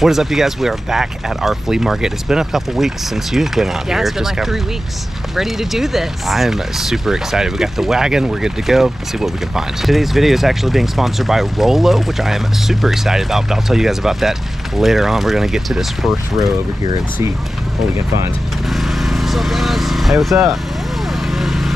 What is up, you guys? We are back at our flea market. It's been a couple weeks since you've been out Yeah, here. it's been Just like three weeks. Ready to do this. I'm super excited. We got the wagon. We're good to go. Let's see what we can find. Today's video is actually being sponsored by Rollo, which I am super excited about, but I'll tell you guys about that later on. We're going to get to this first row over here and see what we can find. What's up, guys? Hey, what's up?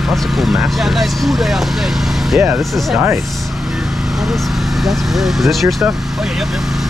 Lots of cool masters. Got a nice cool day out today. Yeah, this is nice. That is, that's really Is this your stuff? Oh, yeah, yep, yep.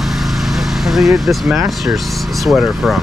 Where'd you get this Masters sweater from?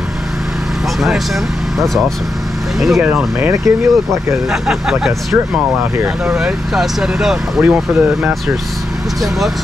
That's Oh, nice. Sam. That's awesome. There And you go. got it on a mannequin? You look like a like a strip mall out here. I know, right? Try to set it up. What do you want for the Masters? Just 10 bucks.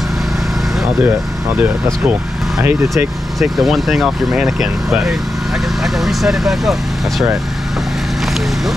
I'll do it. I'll do it. That's cool. I hate to take take the one thing off your mannequin, but Hey, I can, I can reset it back up. that's right. There you go.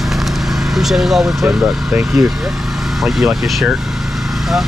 Appreciate it all with Ten you. bucks. Thank you. Yep. Like you like your shirt? Uh,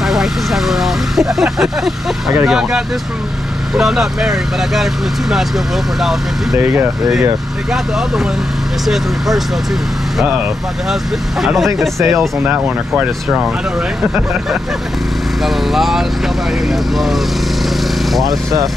My wife is never wrong. I gotta I got this from, you know, I'm not married, but I got it from the two nights Goodwill for $1.50. There you go. There you go. They got the other one that says the reverse though too. Uh oh. About the husband. I don't think the sales on that one are quite as strong. I know, right? got a lot of stuff out here you love. A lot of stuff.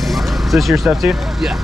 Is this your stuff too? Yeah.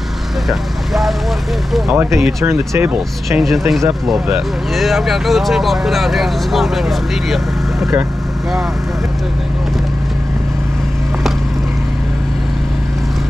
Okay. I like that you turn the tables, changing things up a little bit. Yeah, I've got another table I'll put out here just a little bit with some media. Okay.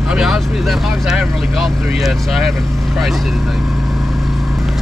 I mean, honestly, that box I haven't really gone through yet, so I haven't priced anything.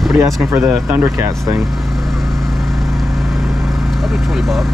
What are you asking for the Thundercats thing? I'll do 20 bucks.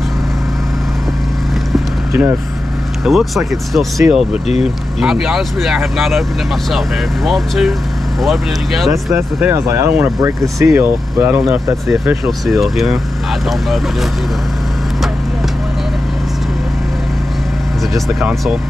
Do you know if it looks like it's still sealed, but do you? Do you I'll be honest with you, I have not opened it myself, man. If you want to, we'll open it together. that's that's the thing. I was like, I don't want to break the seal, but I don't know if that's the official seal. You know? I don't know if it is either. Is it just the console?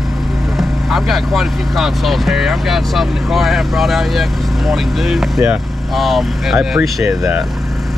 I've got quite a few consoles, Harry. I've got some in the car I haven't brought out yet because the morning due. Yeah. Um, I appreciate that.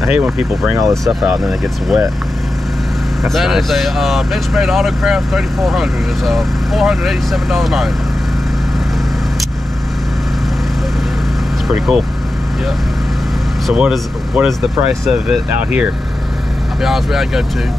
I hate when people bring all this stuff out and then it gets wet. That's That nice. is a uh, Benchmade Autocrat 3400. It's a $487.90. It's pretty cool. Yeah. So what is what is the price of it out here? I'll be honest with you, I'd go two.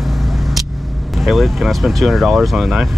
Hey Luke, can I spend two hundred dollars on a knife?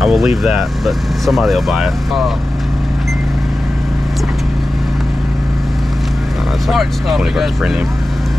I will leave that, but somebody will buy it. Uh, Uh, it's Smart stuff twenty that bucks goes premium.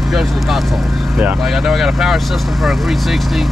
goes to the consoles. Yeah. Like I know I got a power system for a 360,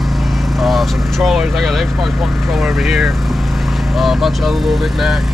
uh, some controllers. I got an Xbox One controller over here, uh, a bunch of other little knickknacks.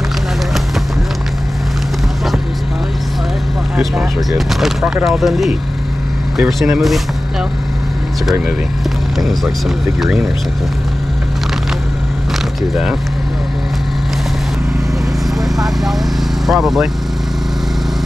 Here's another. Goosebumps are good. Oh, Crocodile Dundee. Have you ever seen that movie? No. It's a great movie. I think it was like some figurine or something. I'll do that. This worth five dollars. Probably.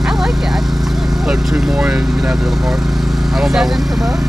I like it. I think it's really cool. Throw two more in, you can have the other part. I don't Seven know. for both.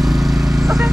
Okay.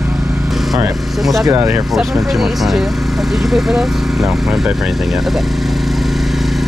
All right, So let's seven- get out of here before we spend too much these money. two. Oh, did you pay for those? No, I haven't paid for anything yet. Okay.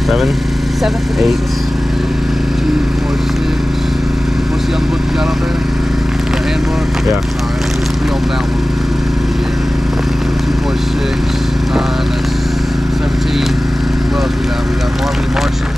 Seven, Seven for eight. these. Two, four, six. What's the other book you got up there? The handbook? Yeah. Alright, there's three on that one. Yeah. Two, four, six, nine, that's 17. What else we got? We got Marvin and Marshall.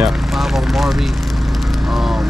Yeah. Alright, Five on Marvy. Um,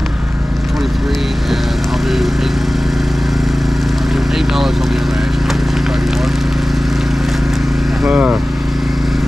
23, and I'll do eight. I'll do eight dollars on the other action. Uh,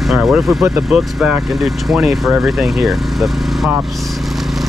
all right, what if we put the books back and do 20 for everything here? The pops,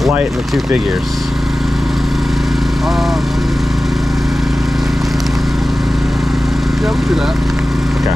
light, and the two figures. Um, yeah, we'll do that. Okay.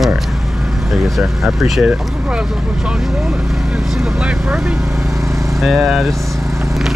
All right. There you go, sir. I appreciate it. I'm surprised that's what y'all you wanted. You didn't see the black Furby? Yeah, just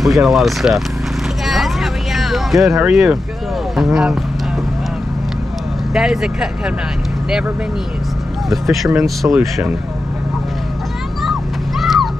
we got a lot of stuff. Hey guys, how are y'all? Good. How are you? Mm-hmm. Um, um, um, that is a Cutco knife. Never been used. The Fisherman's Solution.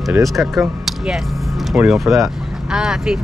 It is Cutco. Yes. What are you going for that? Uh, 50.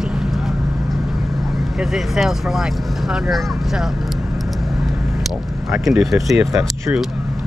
Because it sells for like 100 something. Well, I can do 50 if that's true.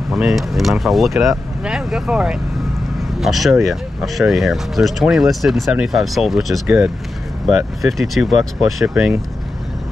Let me. You mind if I look it up? No, go for it. I'll show you. I'll show you here. There's 20 listed and 75 sold, which is good. But 52 bucks plus shipping.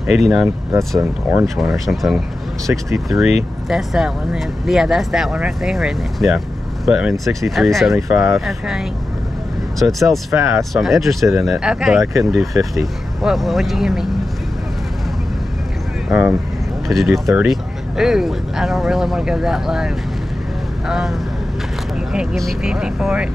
89. That's an orange one or something. 63. That's that one then. Yeah, that's that one right there, isn't it? Yeah. But I mean 63, Okay. 75. Okay. So it sells fast, so I'm interested in it. Okay. But I couldn't do 50. What, what would you give me? Um, could you do 30? Ooh, I don't really want to go that low. Um, You can't give me 50 for it?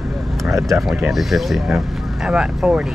I definitely can't do 50. No. How about 40?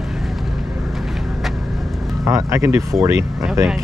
I, I can do 40, I think. Okay.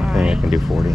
I All think I can do 40.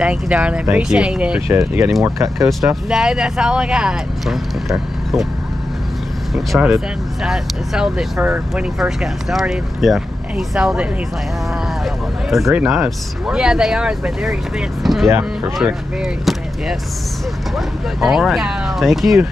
Thank you, darling. Thank Appreciate you. it. Appreciate it. You got any more Cutco stuff? No, that's all I got. Oh, okay, cool. I'm excited. My son sold it for when he first got started. Yeah, He sold it and he's like, ah, I don't want they're great knives. Yeah, they are, but they're expensive. Yeah, for sure. They're very expensive. Yes. Thank All right. Thank you.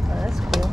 Oh, that's cool.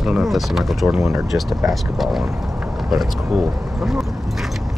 I don't know if this is a Michael Jordan one or just a basketball one, but it's cool.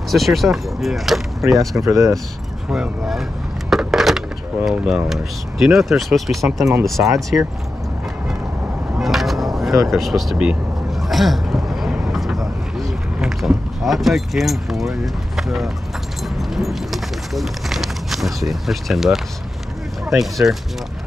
Is this your stuff? Yeah, What are you asking for this? twelve dollars. Twelve dollars. Do you know if there's supposed to be something on the sides here? I feel like there's supposed to be. I'll take ten for it. Uh, Let's see. There's ten bucks. Thank you, sir. Let's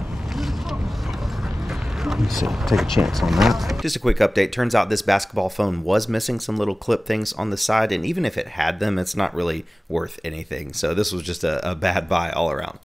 see. Take a chance on that. Just a quick update. Turns out this basketball phone was missing some little clip things on the side, and even if it had them, it's not really worth anything. So this was just a, a bad buy all around.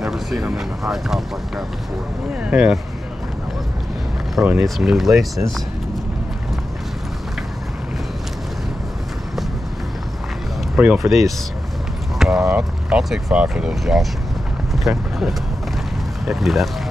never seen them in the high top like that before. Yeah. Yeah. Probably need some new laces. What are you going for these? Uh, I'll, I'll take five for those, Josh. Okay, cool. Yeah, I can do that.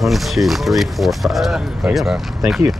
One, two, three, four, five. There Thanks, you go. man. Thank you.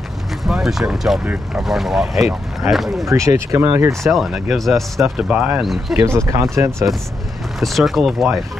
Appreciate what y'all do. I've learned a lot. from Hey. I appreciate you coming out here and selling. That gives us stuff to buy and gives us content, so it's the circle of life.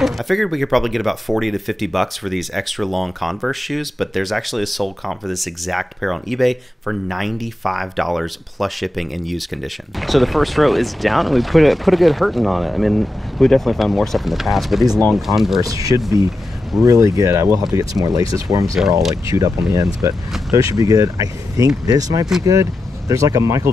I figured we could probably get about 40 to 50 bucks for these extra long Converse shoes, but there's actually a sold comp for this exact pair on eBay for $95 plus shipping in used condition. So the first row is down and we put a put a good hurting on it. I mean, we definitely found more stuff in the past, but these long Converse should be really good. I will have to get some more laces for them because they're all like chewed up on the ends, but those should be good. I think this might be good. There's like a Michael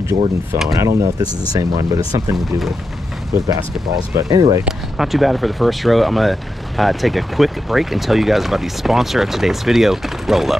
Jordan phone. I don't know if this is the same one, but it's something to do with with basketballs. But anyway, not too bad for the first row. I'm gonna uh, take a quick break and tell you guys about the sponsor of today's video, Rollo.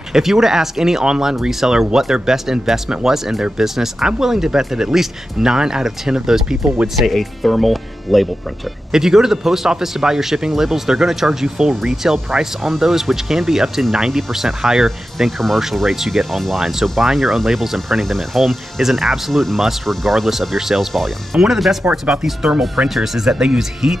If you were to ask any online reseller what their best investment was in their business, I'm willing to bet that at least 9 out of 10 of those people would say a thermal label printer. If you go to the post office to buy your shipping labels, they're going to charge you full retail price on those, which can be up to 90% higher than commercial rates you get online. So buying your own labels and printing them at home is an absolute must regardless of your sales volume. And one of the best parts about these thermal printers is that they use heat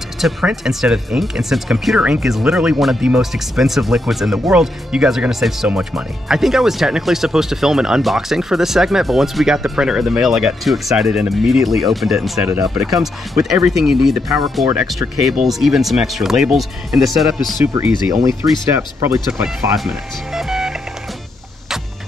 to print instead of ink, and since computer ink is literally one of the most expensive liquids in the world, you guys are going to save so much money. I think I was technically supposed to film an unboxing for this segment, but once we got the printer in the mail, I got too excited and immediately opened it and set it up. But it comes with everything you need, the power cord, extra cables, even some extra labels, and the setup is super easy. Only three steps, probably took like five minutes.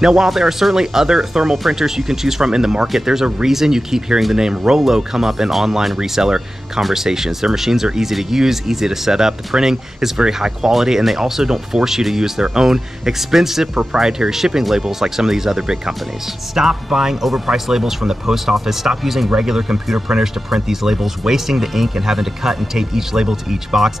Now, while there are certainly other thermal printers you can choose from in the market, there's a reason you keep hearing the name Rollo come up in online reseller conversations. Their machines are easy to use, easy to set up, the printing is very high quality, and they also don't force you to use their own expensive proprietary shipping labels like some of these other big companies. Stop buying overpriced labels from the post office, stop using regular computer printers to print these labels, wasting the ink and having to cut and tape each label to each box.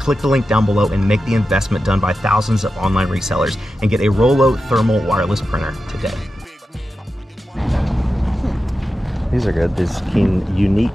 Click the link down below and make the investment done by thousands of online resellers and get a Rollo thermal wireless printer today. These are good. These keen, unique.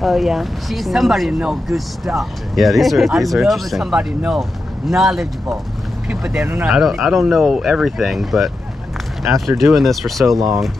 Oh yeah. See, somebody know good stuff. Yeah, these are I these are love interesting. somebody know knowledgeable people that are not. I don't I don't know everything, but after doing this for so long,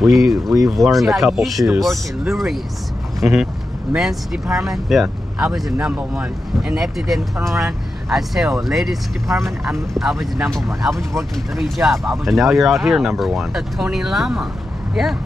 we we've learned See, a couple I used shoes. To work in Lurie's hmm men's department. Yeah. I was the number one, and after then turn around, I sell ladies department. I'm I was the number one. I was working three jobs. I was And now you're out here number one. Uh, Tony Lama. Yeah.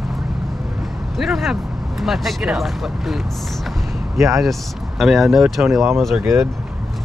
We don't have much Pick it good luck with boots. Yeah, I just I mean I know Tony Lamas are good.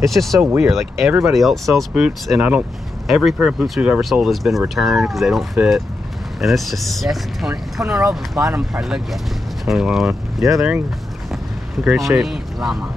It's just so weird. Like everybody else sells boots, and I don't. Every pair of boots we've ever sold has been returned because they don't fit, and it's just That's Tony. Tony Lama bottom part. Look at Tony Lama. Yeah, they're in, in great Tony shape. Lama.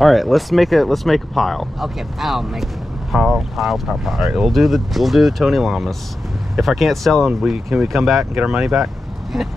All right, let's make a let's make a pile. Okay, I'll make it. Pile, pile, pile, pile. All right, we'll do the we'll do the Tony Lamas. If I can't sell them, we can we come back and get our money back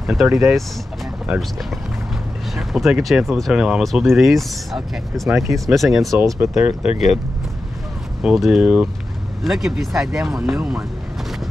in 30 days? I'm just kidding. We'll take a chance on the Tony Lamas. We'll do these. Okay. These Nikes, missing insoles, but they're they're good. We'll do Look at beside them one, new one.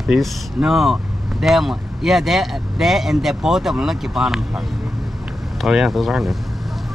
these. No, them one. Yeah, that that and that both of them look at bottom part. Oh yeah, those are new.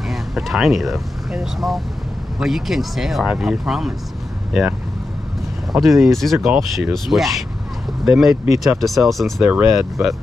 Yeah. They're tiny though. Okay, they're small. Well, you can sell. Five I promise. Yeah. I'll do these. These are golf shoes, which Yeah. they may be tough to sell since they're red, but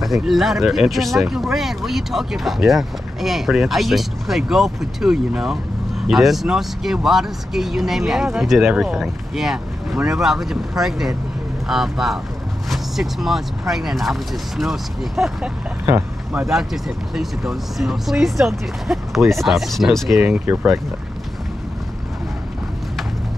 I think A lot of they're people interesting. like red. What are you talking about? Yeah. Yeah. Pretty interesting. I used to play golf for two, you know. You I did? Snow ski, water ski, you name Yeah, it. I You did. that's did cool. everything. Yeah. Whenever I was pregnant, uh, about six months pregnant, I was a snow ski. My doctor said, please don't snow ski. Please don't do that. Please stop snow skiing. skating. You're pregnant.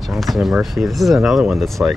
Johnson and Murphy. This is another one that's like,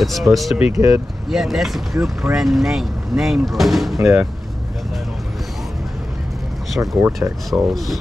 it's supposed to be good. Yeah, that's a good brand name. Name brand. Yeah. These are Gore-Tex soles.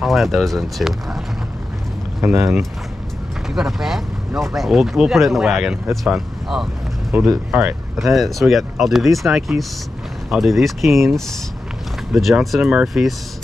I'll add those in too. And then You got a bag? No bag. we'll we'll put it in the the wagon. It's fine. oh, We'll do all right. then- So we got. I'll do these Nikes. I'll do these Keens, the Johnson and Murphys,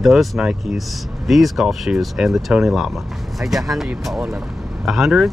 those Nikes, these golf shoes, and the Tony Lama. I got hundred for all of them. A hundred?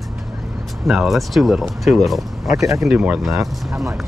No, that's too little. Too little. I can I can do more than that. How much?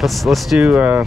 Let's let's do. Uh,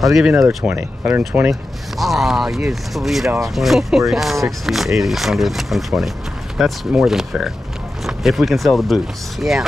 I'll give you another 20. 120, Oh, you sweetheart. 20, 40, 60, 80, 100, 120. That's more than fair. If we can sell the boots. Yeah.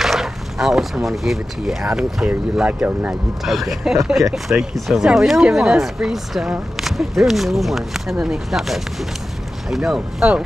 I also want to give it to you. I don't care you like it or not. You take it. okay, thank you so He's much. always new giving us one. free stuff. They're new ones. And then they, not those. these. I know. Oh.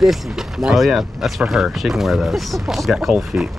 This is oh, nice. Oh yeah, that's for her. She can wear those. She's got cold feet.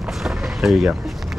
There you go.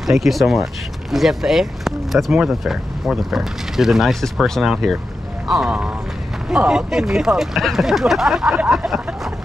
Thank you so much. Is that fair? That's more than fair. More than fair. You're the nicest person out here. Aw. Oh, give me a hug.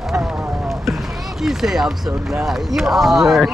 You say I'm so nice. You are.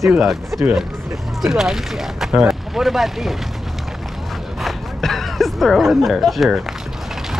Two hugs. Two hugs. two hugs. Yeah. All right. What about these? Just throw in there. Sure.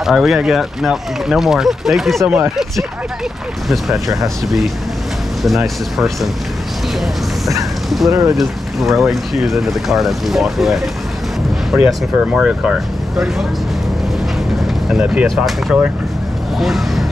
All right, we gotta get. No, no more. Thank you so much. Miss. Petra has to be the nicest person. She is. Literally just throwing shoes into the cart as we walk away. What are you asking for a Mario Kart? 30 bucks. And the PS5 controller? 40.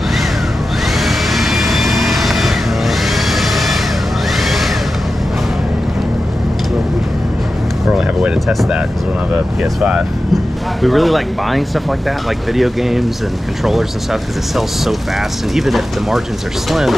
probably have a way to test that because we don't have a PS5. We really like buying stuff like that, like video games and controllers and stuff because it sells so fast. And even if the margins are slim,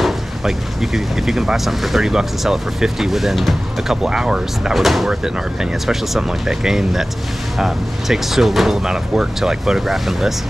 like you could, if you can buy something for 30 bucks and sell it for 50 within a couple hours, that would be worth it in our opinion, especially something like that game that um, takes so little amount of work to like photograph and list.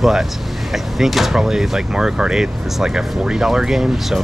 But I think it's probably like Mario Kart 8 is like a $40 game. So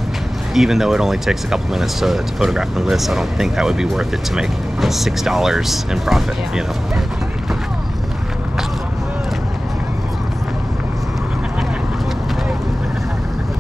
even though it only takes a couple minutes to, to photograph and list, I don't think that would be worth it to make six dollars in profit. Yeah. You know.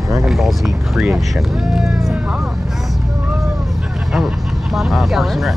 Dragon Ball Z creation. Some moms. Oh, Monica uh, Geller. Parks Rec.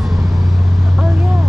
Oh, yeah.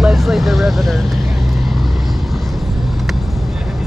Leslie the Riveter.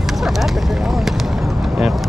That's not bad for three dollars. Yeah.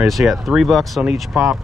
All right, so you got three bucks on each pop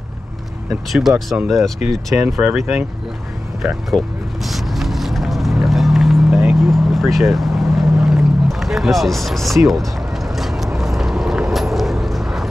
and two bucks on this. Can you do 10 for everything? Yeah. Okay, cool. Thank you. We appreciate it. And this is sealed.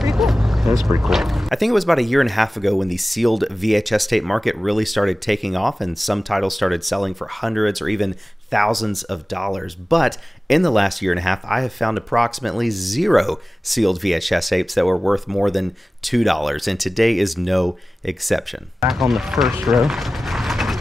Pretty cool. That's pretty cool. I think it was about a year and a half ago when the sealed VHS tape market really started taking off and some titles started selling for hundreds or even thousands of dollars. But in the last year and a half, I have found approximately zero sealed VHS tapes that were worth more than $2, and today is no exception. Back on the first row.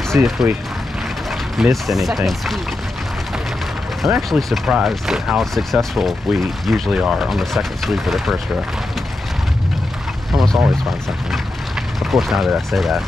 See if we missed anything. I'm actually surprised at how successful we usually are on the second sweep of the first row. Almost always find something. Of course, now that I say that,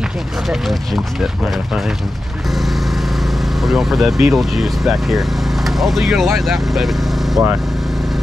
You jinxed it. I jinxed it. I'm not gonna find anything. What do you want for the Beetlejuice back here? I don't think you're gonna like that one, baby. Why?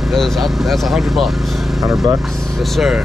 Because that's a hundred bucks. 100 bucks? Yes, sir.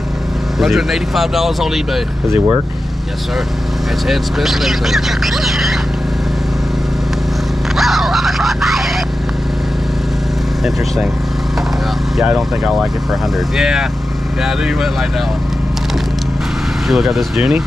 Hundred and eighty-five dollars on eBay. Does he work? Yes, sir. It's head spins and everything. Interesting. Yeah. Yeah, I don't think I'll like it for 100. Yeah. Yeah, I knew you went like that one. you look at this Dooney?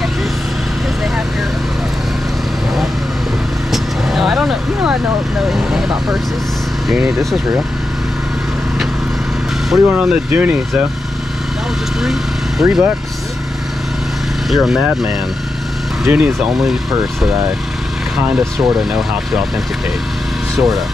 Skechers? Because they have your. No, I don't know. You know, I don't know anything about purses. Dooney, this is real. What do you want on the Dooney, so? That was just three. Three bucks? You're a madman. Dooney is the only purse that I kind of, sort of know how to authenticate. Sort of.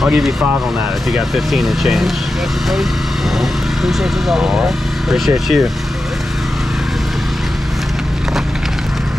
I'll give you five on that if you got 15 and change. Appreciate you. Appreciate you.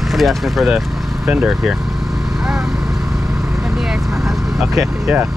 What are you asking for the fender here? Let me ask my husband. Okay, yeah.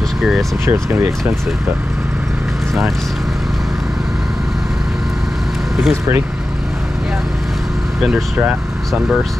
Just curious. I'm sure it's going to be expensive, but it's nice. You think it's pretty? Yeah. Fender strap, sunburst.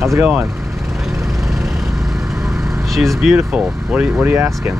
How's it going? She's beautiful. What are you What are you asking?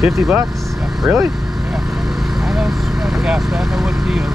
50 bucks? Yeah. Really? Yeah. I know some gas, bag. I know what deal.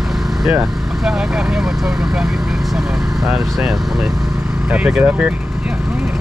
Yeah. I'm trying, I got him a total, I'm trying to get rid of some of it. I understand. Let me, can okay, I pick it up here? Yeah, go ahead.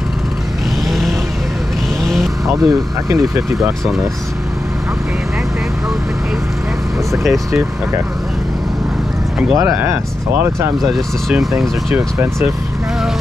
I'll do, I can do 50 bucks on this. Okay, and that, that goes the case. That's, that's the case too? Okay. I'm glad I asked. A lot of times I just assume things are too expensive. No.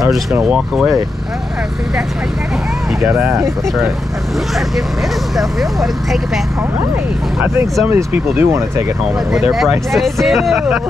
I was just going to walk away. -uh, see, that's why you got to ask. You gotta ask. That's right. We gotta get rid of stuff. We don't want to take it back home. Right. I think some of these people do want to take it home with their prices. Hey, you gonna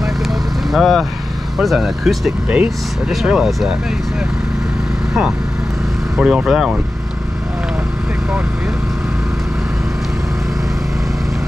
like them over too? Uh, what is that? An acoustic bass? I just realized that. Base, uh, Huh. What do you want for that one? uh, take 40 for.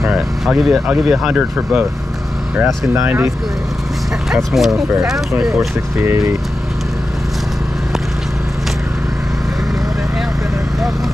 All right. I'll give you. I'll give you a hundred for both. You're asking ninety. That's more than fair. Sounds 24, 60, 80. You want that amp and that other one?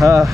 Uh,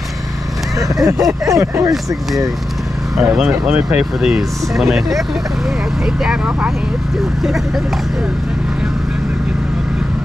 24, 60, All right. Let me let me pay for these. Let me. Yeah, take that off our hands too.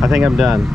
I think I'm done.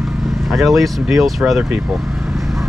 I gotta leave some deals for other people.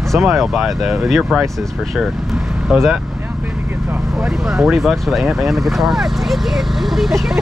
Somebody will buy it though, with your prices for sure. What was that? Amp and the guitar. 40 bucks. 40 bucks for the amp and the guitar? Oh, take it. We need to get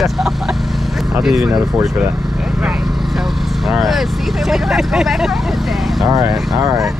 rid. I'll give you another 40 for that. Right. So, All right. good. See, then we don't have to go back home with that. All right, all right.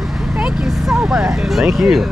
Thank you so much. Thank you.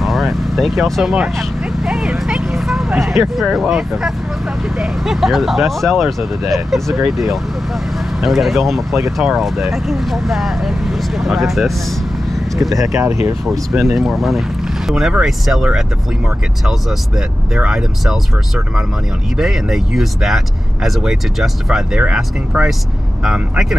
All right. Thank y'all so much. Have a good day and thank you so much. You're very welcome. Best customers of the day. You're the best sellers of the day. This is a great deal. Now we gotta go home and play guitar all day. I can hold that if you just get the I'll get bag this. Let's get the heck out of here before we spend any more money. So whenever a seller at the flea market tells us that their item sells for a certain amount of money on eBay and they use that as a way to justify their asking price, um, I can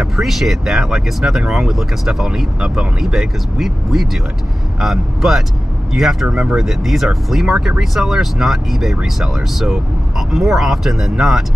appreciate that. Like it's nothing wrong with looking stuff on e- up on eBay because we we do it. Um, but you have to remember that these are flea market resellers, not eBay resellers. So uh, more often than not,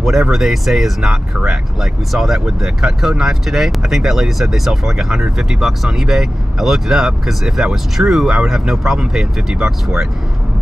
whatever they say is not correct. Like we saw that with the Cutco knife today. I think that lady said they sell for like 150 bucks on eBay. I looked it up because if that was true, I would have no problem paying 50 bucks for it.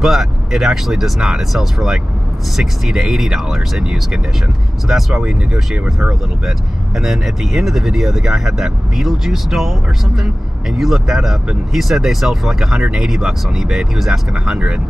But it actually does not. It sells for like 60 to 80 dollars in used condition. So that's why we negotiated with her a little bit. And then at the end of the video, the guy had that Beetlejuice doll or something, and you looked that up, and he said they sell for like 180 bucks on eBay, and he was asking 100.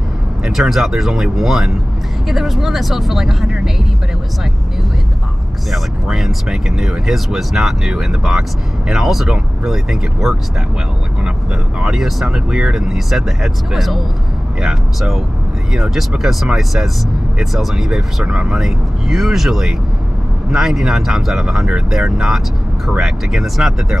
And turns out there's only one Yeah, there was one that sold for like 180, but it was like new in the box. Yeah, like brand spanking new, and his was not new in the box. And I also don't really think it worked that well. Like when I, the audio sounded weird, and he said the head It spin. was old. Yeah, so you know, just because somebody says it sells on eBay for a certain amount of money, usually 99 times out of 100, they're not correct. Again, it's not that they're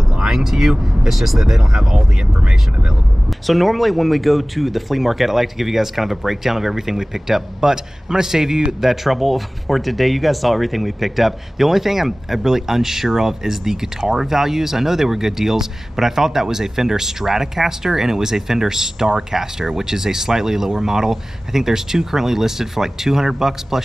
lying to you, it's just that they don't have all the information available. So normally when we go to the flea market, I like to give you guys kind of a breakdown of everything we picked up, but I'm gonna save you that trouble for today. You guys saw everything we picked up. The only thing I'm, I'm really unsure of is the guitar values. I know they were good deals, but I thought that was a Fender Stratocaster and it was a Fender Starcaster, which is a slightly lower model. I think there's two currently listed for like 200 bucks plus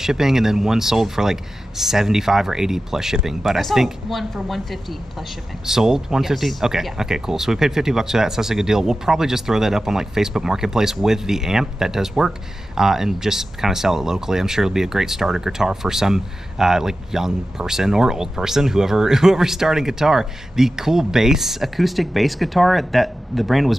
shipping, and then one sold for like 75 or 80 plus shipping. But I, I think one for 150 plus shipping. sold 150 Yes. okay Yeah. okay cool so we paid 50 bucks for that so that's a good deal we'll probably just throw that up on like facebook marketplace with the amp that does work uh, and just kind of sell it locally i'm sure it'll be a great starter guitar for some uh, like young person or old person whoever whoever's starting guitar the cool bass acoustic bass guitar that the brand was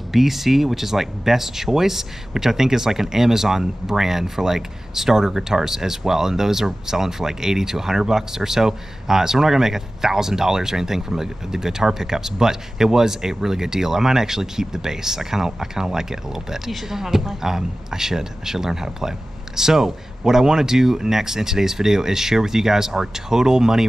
bc which is like best choice which i think is like an amazon brand for like starter guitars as well and those are selling for like 80 to 100 bucks or so uh, so we're not gonna make a thousand dollars or anything from the, the guitar pickups but it was a really good deal i might actually keep the bass i kind of i kind of like it a little bit You should learn how to play. um, I should. I should learn how to play. So, what I want to do next in today's video is share with you guys our total money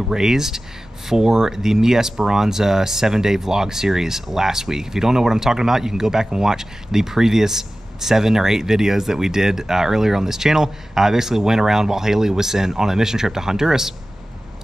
raised for the Mi Esperanza seven day vlog series last week. If you don't know what I'm talking about, you can go back and watch the previous seven or eight videos that we did uh, earlier on this channel. I basically went around while Haley was in on a mission trip to Honduras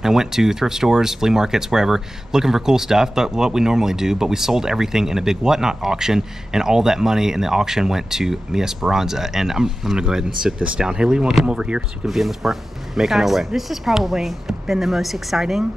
I went to thrift stores, flea markets, wherever, looking for cool stuff, but what we normally do, but we sold everything in a big whatnot auction, and all that money in the auction went to Mi Esperanza. And I'm, I'm gonna go ahead and sit this down. Haley, you wanna come over here so you can be in this part? Making Guys, our way. this has probably been the most exciting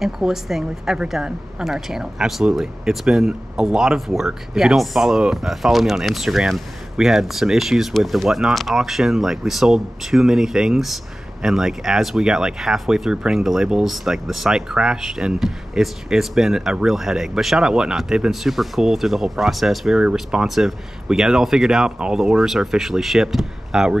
and coolest thing we've ever done on our channel. Absolutely. It's been a lot of work. If you don't follow uh, follow me on Instagram, we had some issues with the whatnot auction. Like we sold too many things, and like as we got like halfway through printing the labels, like the site crashed, and it's it's been a real headache. But shout out whatnot. They've been super cool through the whole process, very responsive. We got it all figured out. All the orders are officially shipped. Uh, we're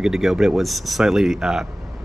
good to go. But it was slightly. Uh,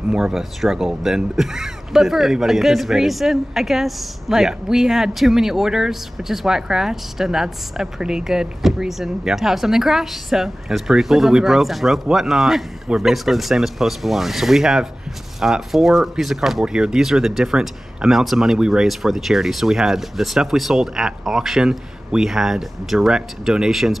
more of a struggle than, But than for anybody a good reason, I guess. Like Yeah. we had too many orders, which is why it crashed, and that's a pretty good reason Yeah. to have something crash. So It's pretty cool that we broke side. broke whatnot. We're basically the same as Post Malone. So we have uh, four pieces of cardboard here. These are the different amounts of money we raised for the charity. So we had the stuff we sold at auction. We had direct donations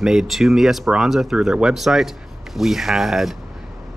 made to Mi Esperanza through their website. We had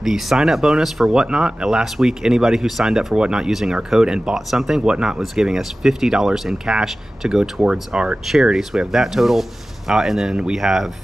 the sign up bonus for Whatnot. Last week, anybody who signed up for Whatnot using our code and bought something, Whatnot was giving us $50 in cash to go towards our charity. So we have that total. Uh, and then we have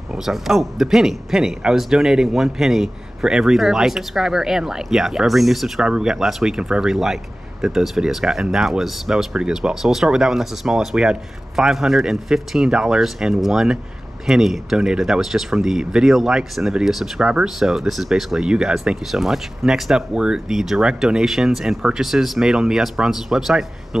what was that? Oh, the penny. Penny. I was donating one penny for every for every like. subscriber and like. yeah, for every new subscriber we got last week, and for every like that those videos got, and that was that was pretty good as well. So we'll start with that one. That's the smallest. We had five hundred and fifteen dollars and one penny donated. That was just from the video likes and the video subscribers. So this is basically you guys. Thank you so much. Next up were the direct donations and purchases made on Mi Esperanza's website. And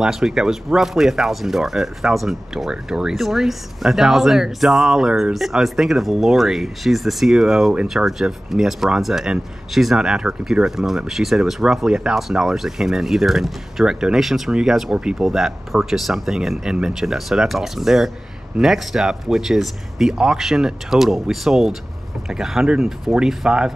last week that was roughly a thousand door, a uh, thousand door, dories. Dories. A thousand Dollars. I was thinking of Lori. She's the CEO in charge of Mi Esperanza, and she's not at her computer at the moment, but she said it was roughly a thousand dollars that came in either in direct donations from you guys or people that purchased something and, and mentioned us. So that's awesome Yes. there. Next up, which is the auction total. We sold like 145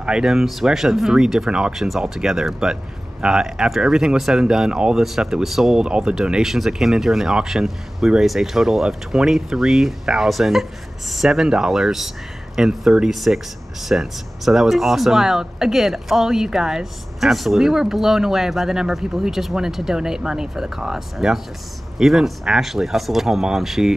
items. We actually had three different auctions altogether, but uh, after everything was said and done, all the stuff that was sold, all the donations that came in during the auction, we raised a total of twenty-three thousand seven dollars and thirty-six cents. So that was This is awesome. wild. Again, all you guys. Just- Absolutely. We were blown away by the number of people who just wanted to donate money for the cause. Yeah. Just Even awesome. Ashley, Hustle at Home Mom, she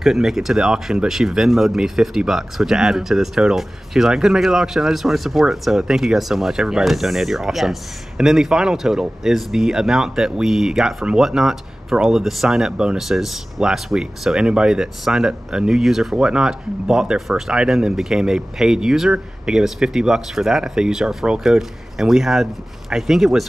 couldn't make it to the auction, but she Venmoed me 50 bucks, which Mm-hmm. added to this total. She's like, I couldn't make it to the auction. I just want to support it. So thank you guys so much. Everybody Yes. that donated, you're awesome. Yes. And then the final total is the amount that we got from Whatnot for all of the sign up bonuses last week. So anybody that signed up a new user for Whatnot, Mm-hmm. bought their first item, and became a paid user, they gave us 50 bucks for that if they used our referral code. And we had, I think it was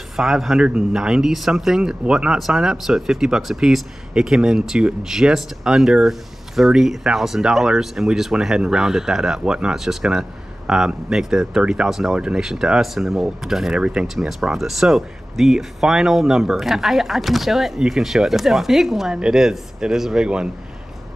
590 something Whatnot sign up. So at 50 bucks a piece, it came into just under $30,000. And we just went ahead and rounded that up. Whatnot's just going to um, make the $30,000 donation to us, and then we'll donate everything to Mi Esperanza. So the final number, Can I, I can show it. you can show it. The It's a big one. It is. It is a big one.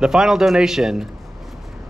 The final donation,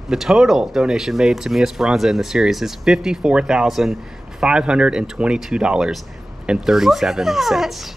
the total donation made to Mi Esperanza in the series is fifty-four thousand five hundred and twenty-two dollars and thirty-seven cents.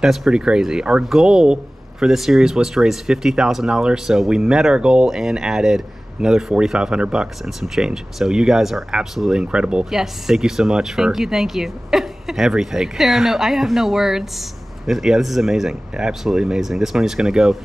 That's pretty crazy. Our goal for this series was to raise fifty thousand dollars, so we met our goal and added another forty-five hundred bucks and some change. So you guys are absolutely incredible. Yes. Thank you so much for Thank you, thank you. everything. there are no. I have no words. This, yeah, this is amazing. Absolutely amazing. This money's going to go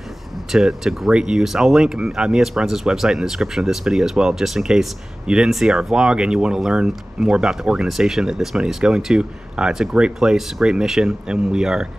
to, to great use. I'll link uh, Mi Esperanza's website in the description of this video as well, just in case you didn't see our vlog and you want to learn more about the organization that this money is going to. Uh, it's a great place, great mission, and we are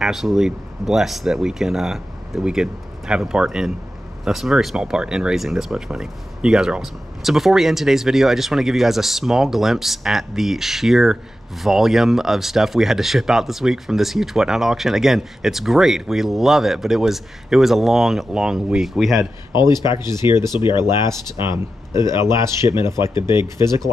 absolutely blessed that we can uh, that we could have a part in a very small part in raising this much money. You guys are awesome. So before we end today's video, I just want to give you guys a small glimpse at the sheer volume of stuff we had to ship out this week from this huge whatnot auction. Again, it's great. We love it, but it was it was a long, long week. We had all these packages here. This will be our last um, a last shipment of like the big physical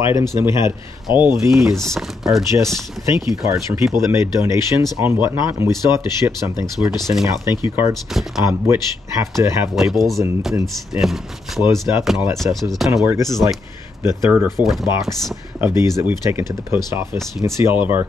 items. And then we had all these are just thank you cards from people that made donations on whatnot, and we still have to ship something. So we're just sending out thank you cards, um, which have to have labels and, and and closed up and all that stuff. So it's a ton of work. This is like the third or fourth box of these that we've taken to the post office. You can see all of our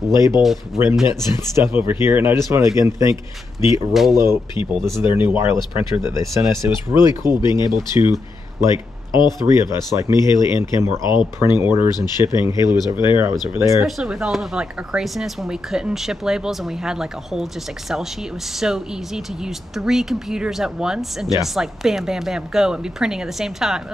label remnants and stuff over here. And I just want to again thank the Rollo people. This is their new wireless printer that they sent us. It was really cool being able to like all three of us, like me, Haley, and Kim, were all printing orders and shipping. Haley was over there, I was over there. Especially with all of like our craziness when we couldn't ship labels and we had like a whole just Excel sheet. It was so easy to use three computers at once and Yeah. just like bam, bam, bam, go and be printing at the same time. It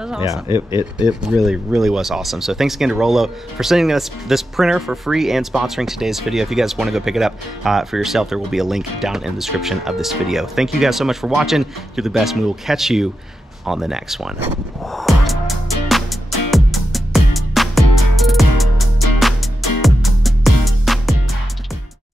was awesome. Yeah, it, it, it really, really was awesome. So thanks again to Rollo for sending us this printer for free and sponsoring today's video. If you guys want to go pick it up uh, for yourself, there will be a link down in the description of this video. Thank you guys so much for watching. You're the best, and we will catch you on the next one.